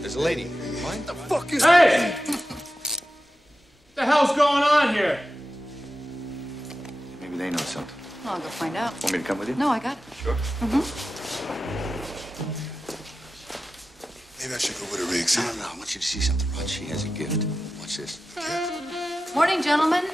There's a lady. What The fuck is that? Hey! What the hell's going on here? Maybe they know something. Well, I'll go find out. Want me to come with you? No, I got it. Sure. Mm-hmm. Maybe I should go with her, Riggs. No, no, no. I want you to see something, Rog. She has a gift. Watch this. Morning, gentlemen.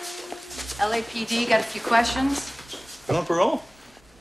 LAPD got a few questions. You on parole?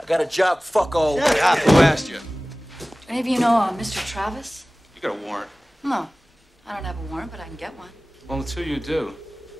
I got a job. Fuck all. Yeah. Who asked you? Any of you know uh, Mr. Travis? You got a warrant. No, I don't have a warrant, but I can get one. Well, until you do,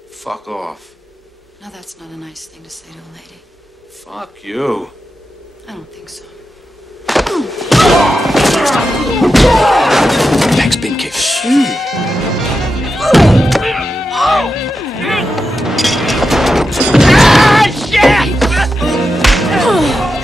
fuck off. No, that's not a nice thing to say to a lady. Fuck you. I don't think so. Back's been kicked.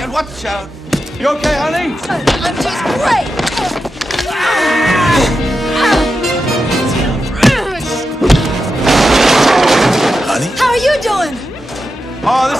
And watch out. You okay, honey? I'm just great!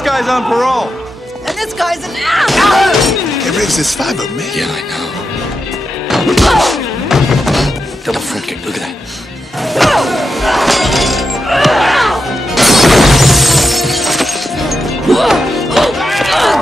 This guy's on parole. And this guy's an ass. Hey, Riggs, it's fiber, man. Yeah, I know. Double front kick. Look at that.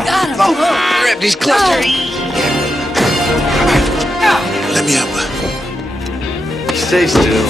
Got him. Grab these clusters. Let me help her. Stay still.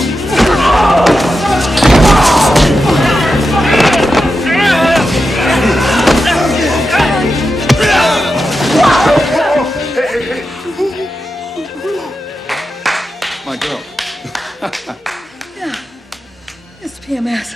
It's PMS.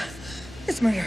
It's murder.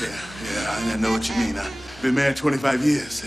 Yeah, yeah, I know what you mean. I've been married 25 years.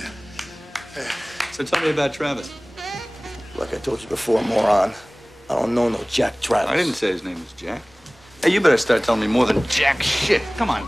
So tell me about Travis. Like I told you before, moron. I don't know no Jack Travis. I didn't say his name was Jack. Hey, you better start telling me more than Jack shit. Come on.